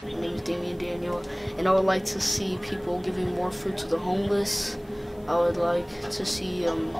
My name is Damien Daniel, and I would like to see people giving more food to the homeless. I would like to see, um,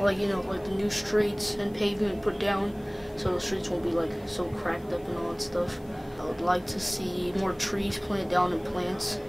like you know, like the new streets and pavement put down, so the streets won't be like so cracked up and all that stuff. I would like to see more trees planted down and plants.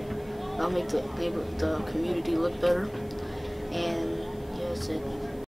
That'll make the neighbor, the community look better.